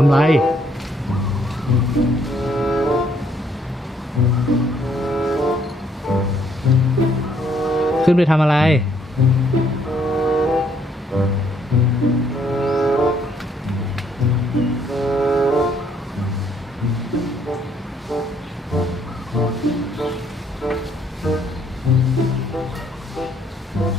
ทำไร ขึ้นไปทำอะไร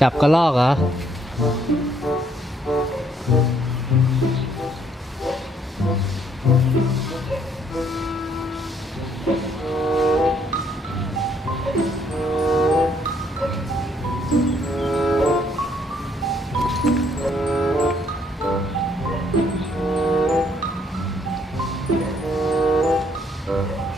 จับกระลอกเหรอ Thank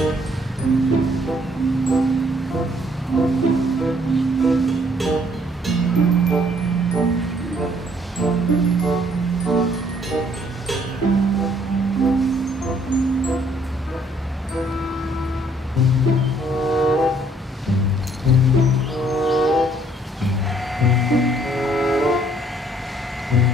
Thank mm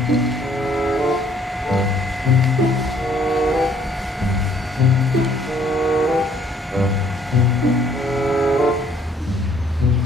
-hmm. you.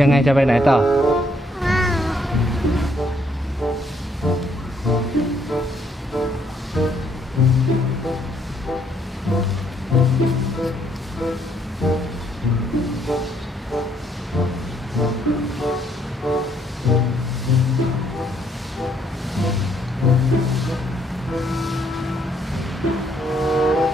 ยังไงจะไปไหนต่อ